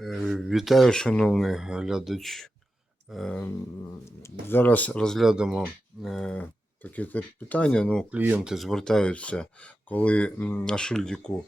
Е, Вітаю, шановний глядач. Е, Зараз розглянемо е, таке питання. Ну, клієнти звертаються, коли на шильдику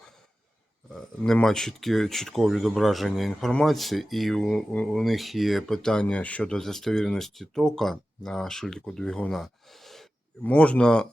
нема чіткого відображення інформації, і у, у, них є питання щодо достовірності тока на шильдику двигуна. Можна,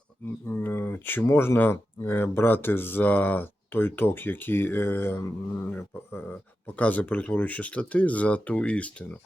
чи можна брати за той ток, який е, е, показує перетворюючі частоти за ту істину.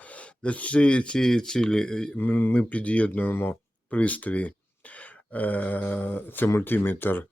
Для цієї, цієї цілі е, ми, ми під'єднуємо пристрій, е, це мультиметр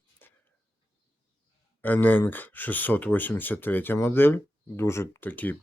NNG 683 модель, дуже такий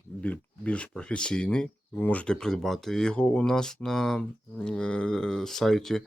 більш професійний. Ви можете придбати його у нас на е, сайті.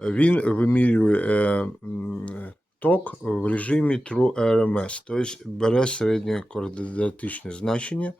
Він вимірює е, ток в режимі True RMS, тобто бере середнє координатичне значення,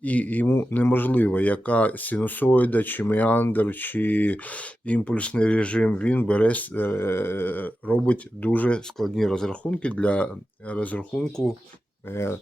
і йому неможливо, яка синусоїда, чи меандр, чи імпульсний режим, він бере, е, робить дуже складні розрахунки для розрахунку е,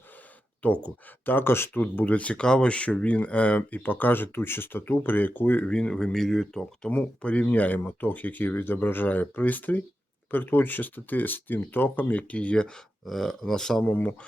току. Також тут буде цікаво, що він е, і покаже ту частоту, при якої він вимірює ток. Тому порівняємо ток, який відображає пристрій перетворюючої частоти, з тим током, який є е, на самому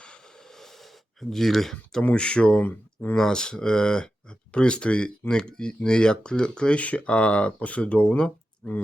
ділі. Тому що у нас е, пристрій не, не як кле- клещі, а послідовно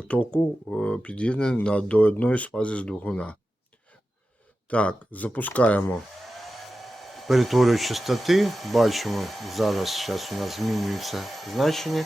току е, під'єднаний на, до одної з фази з двигуна. Так, запускаємо перетворюючи частоти. Бачимо, зараз, зараз у нас змінюється значення.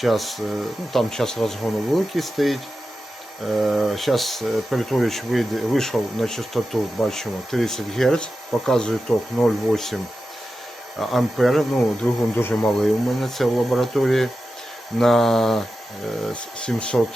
Зараз, ну, там час розгону великий стоїть. Зараз перетворювач вийде, вийшов на частоту, бачимо 30 Гц, показує ток 0,8 ампер. Ну, двигун дуже малий у мене це в лабораторії на е, 700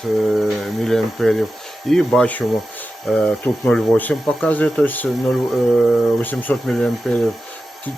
мА. І бачимо, е, тут 0,8 показує, тобто 0, е, 800 мА.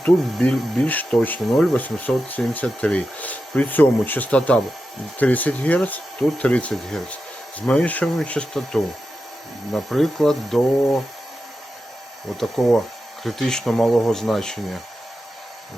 Тут більш точно 0,873. При цьому частота 30 Гц, тут 30 Гц. Зменшуємо частоту, наприклад, до такого критично малого значення.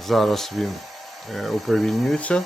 Зараз він е, уповільнюється. Е,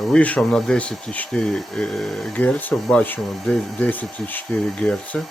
Вийшов на 10,4 е, Гц, бачимо 10,4 Гц.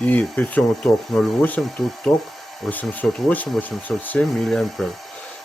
І при цьому ток 0,8, тут ток 808-807 мА.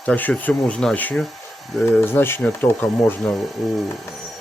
Так що цьому значенню, значення тока можна у,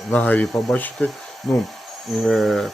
на горі побачити. Ну,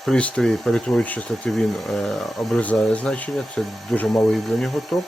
пристрій перетворюючи частоти він е, обрізає значення, це дуже малий для нього ток.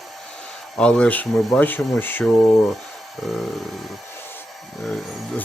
Але ж ми бачимо, що е, е,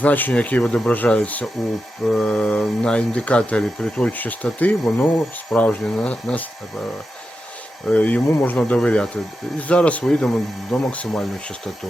значення, які відображаються у, е, на індикаторі перетворюючої частоти, воно справжнє на, на, е, е, йому можна довіряти. І зараз вийдемо до максимальної частоти.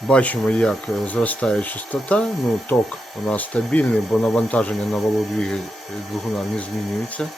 Бачимо, як е, зростає частота. Ну, ток у нас стабільний, бо навантаження на валу двигуна не змінюється.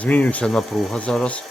Змінюється напруга зараз.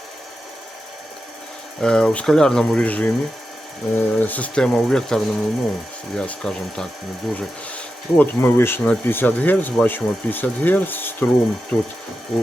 Е, У скалярному режимі е, система у векторному, ну, я скажем так, не дуже. От ми вийшли на 50 Гц, бачимо 50 Гц, струм тут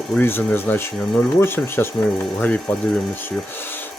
урізане значення 0,8. Зараз ми вгорі подивимося.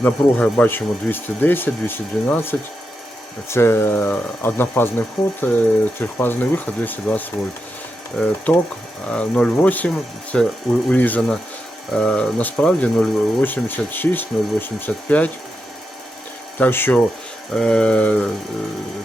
Напруга бачимо 210, 212. Це однофазний вход, е, трьохфазний виход 220 вольт. Е, Ток е, 0,8, це урізано. Е, Насправді 0,86, 0,85. Так що е,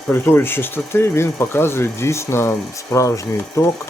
перетворюючи частоти, він показує дійсно справжній ток,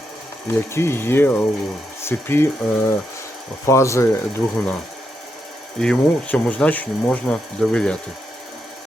який є в цепі е, фази двигуна. І йому цьому значенню можна довіряти.